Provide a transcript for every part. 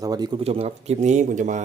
สวัสดีคุณผู้ชมนะครับ คลิปนี้ผมจะมา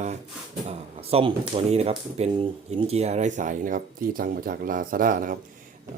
าซ่อมตัวนี้นะครับ เป็นหินเจียไร้สายนะครับ ที่สั่งมาจากลาซาด้านะครับ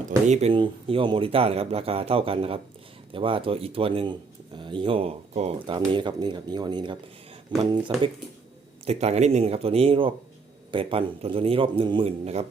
ตัวนี้เป็นยี่ห้อโมริต้านะครับ ราคาเท่ากันนะครับ แต่ว่าตัวอีกตัวหนึ่งยี่ห้อก็ตามนี้นะครับนี่ครับยี่ห้อนี้นะครับมันสเปคแตกต่างกันนิดนึงนะครับ ตัวนี้รอบ 8,000ส่วนตัวนี้รอบ 10,000นะครับ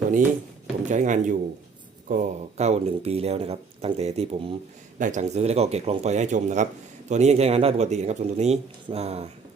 ตัวนี้ผมใช้งานอยู่ก็เก้าหนึ่งปีแล้วนะครับ ตั้งแต่ที่ผมได้สั่งซื้อแล้วก็เก็บกล่องไปให้ชมนะครับ ตัวนี้ยังใช้งานได้ปกตินะครับส่วนตัวนี้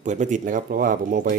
เปิดไม่ติดนะครับ เพราะว่าผมเอาไป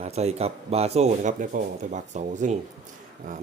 าใส่กับบาโซ่นะครับ แล้วก็ไปบักเสาซึ่ง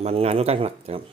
มันงานค่อนข้างหนักนะครับ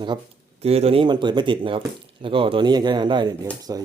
นะครับ คือตัวนี้มันเปิดไม่ติดนะครับ แล้วก็ตัวนี้ยังใช้งานได้เนี่ยเดี๋ยวใส่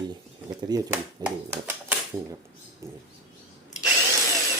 แบตเตอรี่ชมให้ดูนะครับนี่ครับ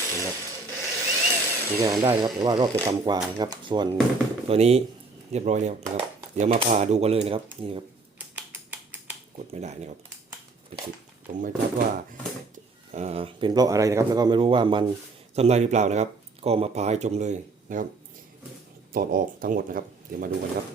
นี่นะครับยังใช้งานได้นะครับแต่ว่ารอบจะต่ำกว่านะครับ ส่วนตัวนี้เรียบร้อยแล้วนะครับ เดี๋ยวมาพาดูกันเลยนะครับนี่ครับ กดไม่ได้นะครับติดผมไม่ทราบว่าเป็นเพราะอะไรนะครับ แล้วก็ไม่รู้ว่ามันซ่อมได้หรือเปล่านะครับ ก็มาพาให้ชมเลยนะครับถอดออกทั้งหมดนะครับ เดี๋ยวมาดูกันครับ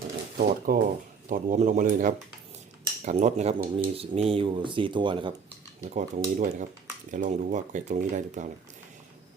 อ่าถอดก็ถอดหัวมันลงมาเลยนะครับขันน็อตนะครับผมมีมีอยู่สี่ตัวนะครับ แล้วก็ตรงนี้ด้วยนะครับเดี๋ยวลองดูว่าแกะตรงนี้ได้หรือเปล่านะ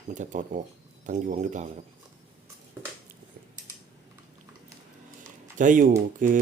มันจะถอดออกทั้งยวงหรือเปล่านะครับใช้อยู่คือ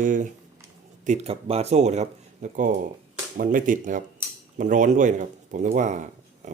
ติดกับบาโซ่นะครับ แล้วก็มันไม่ติดนะครับ มันร้อนด้วยนะครับ ผมนึกว่า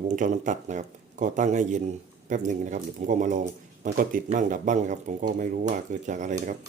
วงจรมันตัดนะครับ ก็ตั้งให้เย็นแป๊บหนึ่งนะครับเดี๋ยวผมก็มาลอง มันก็ติดบ้างดับบ้างนะครับ ผมก็ไม่รู้ว่าเกิดจากอะไรนะครับ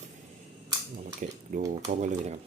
เอามาเก็บดูพร้อมกันเลยนะครับ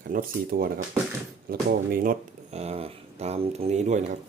ขันน็อตสี่ตัวนะครับ แล้วก็มีน็อตตามตรงนี้ด้วยนะครับ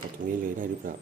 กับตรงนี้เลยได้หรือเปล่า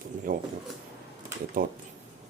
ผมไม่ออกนะเดี๋ยวตอด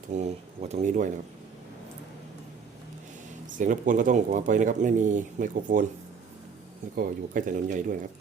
ตรงหัวตรงนี้ด้วยนะครับ สียงรบกวนก็ต้องขออภัยนะครับ ไม่มีไมโครโฟน แล้วก็อยู่ใกล้ถนนใหญ่ด้วยครับ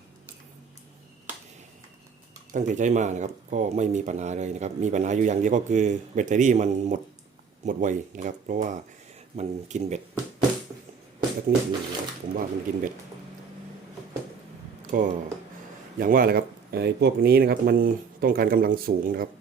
ตั้งแต่ใช้มานะครับ ก็ไม่มีปัญหาเลยนะครับ มีปัญหาอยู่อย่างเดียวก็คือแบตเตอรี่มันหมดหมดไวนะครับ เพราะว่ามันกินแบตสักนิดหนึ่งครับผมว่ามันกินแบตก็อย่างว่าแหละครับไอ้พวกนี้นะครับมันต้องการกำลังสูงนะครับ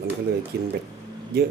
มันก็เลยกินแบตเยอะ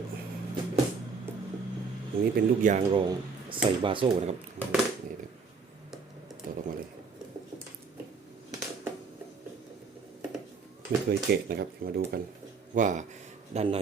ตรงนี้เป็นลูกยางรองใส่บาโซ่นะครับนี่ต่อออกมาเลย ไม่เคยเกะนะครับ มาดูกันว่าด้านใน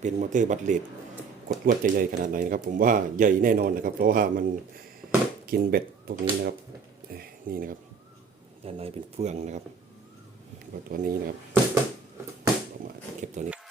เป็นมอเตอร์บัตเลดกดลวดจะใหญ่ขนาดไหนนะครับ ผมว่าใหญ่แน่นอนนะครับ เพราะว่ามันกินเบ็ดพวกนี้นะครับ นี่นะครับ ด้านในเป็นเฟืองนะครับตัวนี้นะครับออกมาเก็บตัวนี้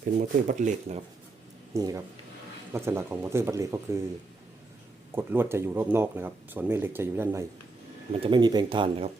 เป็นมอเตอร์บัตเลตนะครับ นี่ครับ ลักษณะของมอเตอร์บัตเลตก็คือกดลวดจะอยู่รอบนอกนะครับ ส่วนแม่เหล็กจะอยู่ด้านใน มันจะไม่มีแปลงทานนะครับ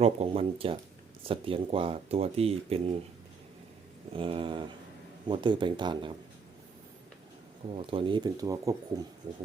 รอบของมันจะเสถียรกว่าตัวที่เป็นอมอเตอร์แปลงทานนะครับ ก็ตัวนี้เป็นตัวควบคุม โอ้โห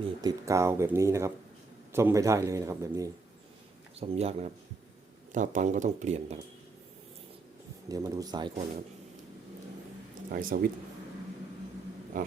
นี่ติดกาวแบบนี้นะครับ ซ่อมไม่ได้เลยนะครับ แบบนี้ ซ่อมยากนะครับ ถ้าปังก็ต้องเปลี่ยนนะครับ เดี๋ยวมาดูสายก่อนนะครับ สายสวิตอะ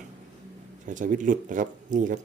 สายสวิตหลุดนะครับ นี่ครับ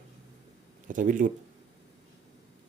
สายสวิตหลุด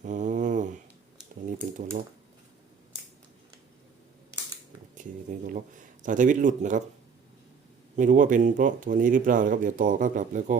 อ๋อตัวนี้เป็นตัวล็อกโอเคตัวนี้ตัวล็อกสายสวิตหลุดนะครับ ไม่รู้ว่าเป็นเพราะตัวนี้หรือเปล่านะครับ เดี๋ยวต่อก็กลับแล้วก็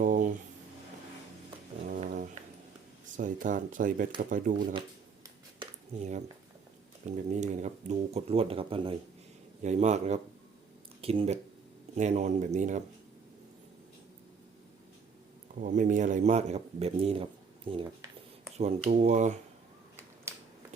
ลองอใส่ทานใส่แบตเข้าไปดูนะครับ นี่ครับเป็นแบบนี้เลยนะครับ ดูกดลวดนะครับด้านใน ใหญ่มากนะครับ กินเบ็ดแน่นอนแบบนี้นะครับ ก็ไม่มีอะไรมากนะครับ แบบนี้นะครับ นี่นะครับ ส่วนตัว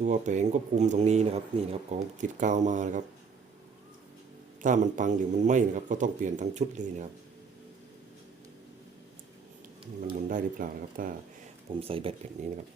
ตัวแผงควบคุมตรงนี้นะครับ นี่นะครับของติดกาวมานะครับ ถ้ามันปังหรือมันไหม้นะครับ ก็ต้องเปลี่ยนทั้งชุดเลยนะครับ มันหมุนได้หรือเปล่านะครับ ถ้าผมใส่แบตแบบนี้นะครับ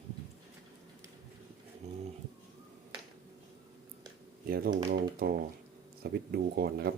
เดี๋ยวต้องลองต่อ สวิตดูก่อนนะครับ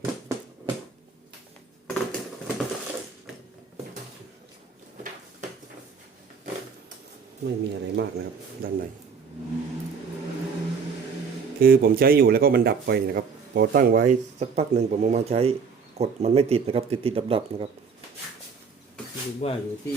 ไม่มีอะไรมากนะครับ ด้านใน คือผมใช้อยู่แล้วก็มันดับไปนะครับ พอตั้งไว้สักพักหนึ่งผมเอามาใช้กดมันไม่ติดนะครับ ติดติดดับดับนะครับไม่รู้ว่าอยู่ที่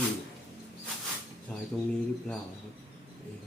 สายตรงนี้หรือเปล่านะครับ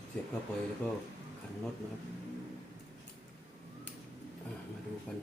เสียบเข้าไปแล้วก็ขันน็อตนะครับมาดูกัน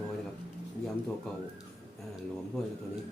รอยนะครับย้ำตัวเก่าหลวมด้วยตัวนี้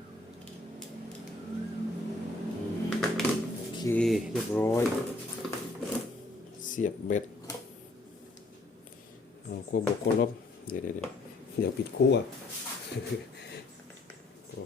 โอเคเรียบร้อย เสียบเบ็ดขั้วบวกขั้วลบเดี๋ยวเดี๋ยวเดี๋ยวเดี๋ยวปิดขั้วก็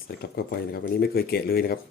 ใส่กลับเข้าไปนะครับอันนี้ไม่เคยแกะเลยนะครับ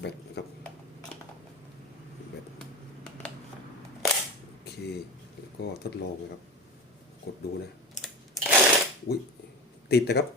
แบตนะครับแบตโอเค แล้วก็ ทดลองนะครับ กดดูนะ อุ้ยติดนะครับ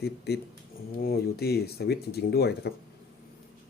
ติดติดโอ้อยู่ที่สวิตช์จริง ๆ ด้วยนะครับ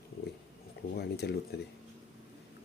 โอ้ยกลัวว่าอันนี้จะหลุดนะดิ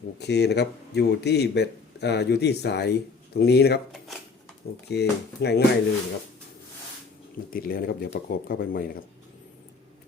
โอเคนะครับ อยู่ที่แบตอ่าอยู่ที่สายตรงนี้นะครับ โอเคง่ายๆเลยนะครับ มันติดแล้วนะครับ เดี๋ยวประกอบเข้าไปใหม่นะครับ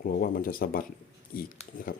กลัวว่ามันจะสะบัดอีกนะครับ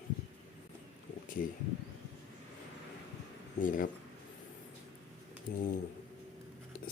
โอเค นี่นะครับอืม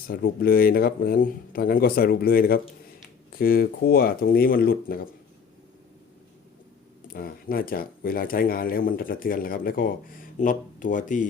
สรุปเลยนะครับเพราะฉะนั้นทางนั้นก็สรุปเลยนะครับ คือขั้วตรงนี้มันหลุดนะครับอ่าน่าจะเวลาใช้งานแล้วมันกระเทือนนะครับ แล้วก็น็อตตัวที่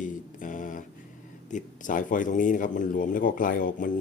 ติดสายไฟตรงนี้นะครับ มันหลวมแล้วก็คลายออกมัน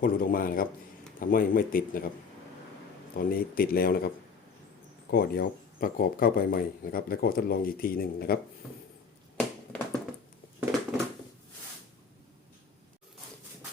ก็หลุดออกมานะครับทำให้ไม่ติดนะครับ ตอนนี้ติดแล้วนะครับ ก็เดี๋ยวประกอบเข้าไปใหม่นะครับ แล้วก็ทดลองอีกทีหนึ่งนะครับ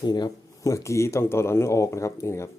นี่นะครับ เมื่อกี้ต้องตอนนั้นออกนะครับนี่นะครับ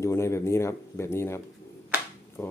อยู่ในแบบนี้นะครับ แบบนี้นะครับ ก็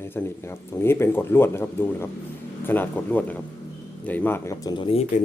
ให้สนิทนะครับ ตรงนี้เป็นกดลวดนะครับดูนะครับ ขนาดกดลวดนะครับ ใหญ่มากนะครับ ส่วนตัวนี้เป็น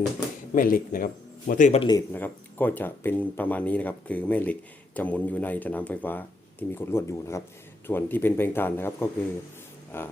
แม่เหล็กนะครับมอเตอร์บัตเลตนะครับ ก็จะเป็นประมาณนี้นะครับ คือแม่เหล็กจะหมุนอยู่ในสนามไฟฟ้าที่มีกดลวดอยู่นะครับ ส่วนที่เป็นแปลงตานนะครับ ก็คือ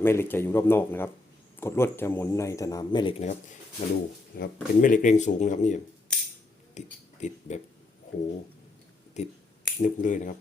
แม่เหล็กจะอยู่รอบนอกนะครับ กดลวดจะหมุนในสนามแม่เหล็กนะครับ มาดูนะครับ เป็นแม่เหล็กแรงสูงนะครับนี่ติดติดแบบโห นึบเลยนะครับ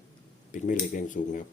เป็นแม่เหล็กแรงสูงนะครับ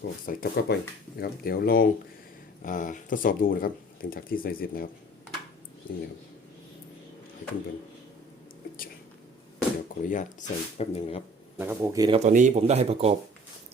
ก็ใส่กลับเข้าไปนะครับ เดี๋ยวลองอทดสอบดูนะครับถึงจากที่ใส่เสร็จนะครับนี่นะครับให้ขึ้นเป็นเดี๋ยวขออนุญาตใส่แป๊บหนึ่งนะครับนะครับโอเคนะครับตอนนี้ผมได้ประกอบ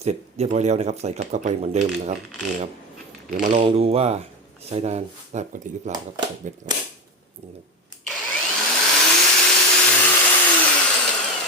เสร็จเรียบร้อยแล้วนะครับ ใส่กลับเข้าไปเหมือนเดิมนะครับนี่นครับ เดี๋ยวมาลองดูว่าใช้ได้ได้ปกติหรือเปล่าครับใส่เบ็ดครับนี่ครับ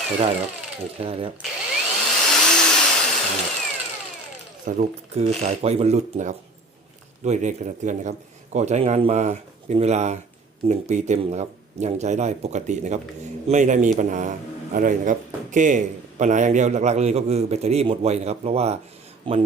ใช้ได้ครับ ใช้ได้แล้ว สรุปคือสายไฟมันหลุดนะครับ ด้วยแรงกระเทือนนะครับ ก็ใช้งานมาเป็นเวลา 1 ปีเต็มนะครับ ยังใช้ได้ปกตินะครับ ไม่ได้มีปัญหาอะไรนะครับแค่ปัญหาอย่างเดียวหลักๆเลยก็คือแบตเตอรี่หมดไวนะครับ เพราะว่ามัน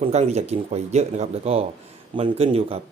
ค่อนข้างที่จะกินไฟเยอะนะครับ แล้วก็มันขึ้นอยู่กับ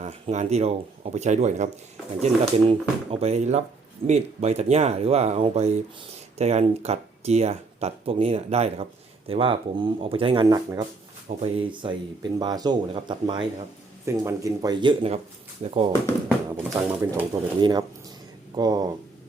างานที่เราเอาไปใช้ด้วยนะครับ อย่างเช่นถ้าเป็นเอาไปรับมีดใบตัดหญ้าหรือว่าเอาไป ใช้การขัดเจียร์ตัดพวกนี้นะได้นะครับ แต่ว่าผมเอาไปใช้งานหนักนะครับ เอาไปใส่เป็นบาโซ่นะครับ ตัดไม้นะครับ ซึ่งมันกินไฟเยอะนะครับ แล้วก็ผมสั่งมาเป็นสองตัวแบบนี้นะครับ ก็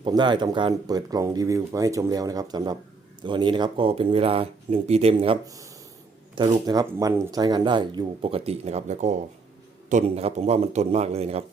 ผมได้ทำการเปิดกล่องรีวิวมาให้ชมแล้วนะครับสำหรับตัวนี้นะครับก็เป็นเวลา 1 ปีเต็มนะครับสรุปนะครับมันใช้งานได้อยู่ปกตินะครับ แล้วก็ตนนะครับ ผมว่ามันตนมากเลยนะครับ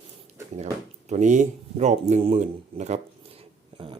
นี่นะครับ ตัวนี้รอบ 1 0,000 นะครับ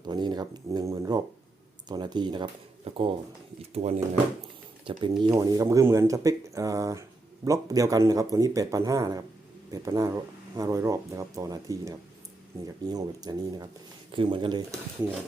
ตัวนี้นะครับ 10,000 รอบ ต่อนาทีนะครับ แล้วก็อีกตัวหนึ่งนะครับจะเป็นยี่ห้อนี้ครับมันคือเหมือนสเปคอ่าบล็อกเดียวกันนะครับ ตัวนี้ 8,500นะครับ8,500รอบนะครับต่อนาทีนะครับนี่ครับยี่ห้อแบบอันนี้นะครับ คือเหมือนกันเลยนี่ครับ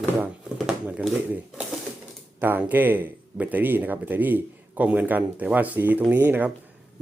รูปร่างเหมือนกันเดะเลย ต่างแค่แบตเตอรี่นะครับแบตเตอรี่ก็เหมือนกัน แต่ว่าสีตรงนี้นะครับ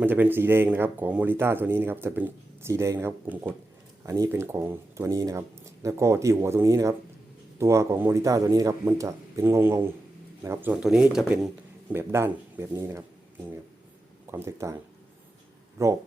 มันจะเป็นสีแดงนะครับของโมลิต้าตัวนี้นะครับจะเป็นสีแดงนะครับผมกด อันนี้เป็นของตัวนี้นะครับ แล้วก็ที่หัวตรงนี้นะครับ ตัวของโมลิต้าตัวนี้นะครับมันจะเป็นงงๆนะครับ ส่วนตัวนี้จะเป็นแบบด้านแบบนี้นะครับนี่นะครับความแตกต่าง รอบ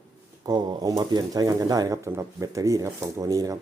ก็เอามาเปลี่ยนใช้งานกันได้นะครับสำหรับแบตเตอรี่นะครับสองตัวนี้นะครับ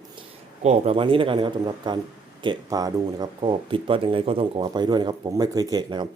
ก็ประมาณนี้แล้วกันนะครับสำหรับการแกะป่าดูนะครับ ก็ผิดพลาดยังไงก็ต้องขออภัยด้วยนะครับ ผมไม่เคยแกะนะครับ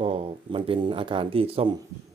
ก็มันเป็นอาการที่ซ่อม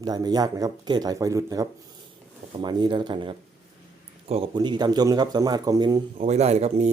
ได้ไม่ยากนะครับ แก้สายไฟหลุดนะครับ ประมาณนี้แล้วกันนะครับ ก็ขอบคุณที่ติดตามชมนะครับ สามารถคอมเมนต์เอาไว้ได้นะครับมี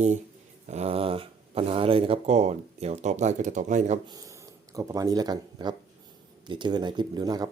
อ่า ปัญหาอะไรนะครับ ก็เดี๋ยวตอบได้ก็จะตอบให้นะครับ ก็ประมาณนี้แล้วกันนะครับ เดี๋ยวเจอกันในคลิปเดี๋ยวหน้าครับ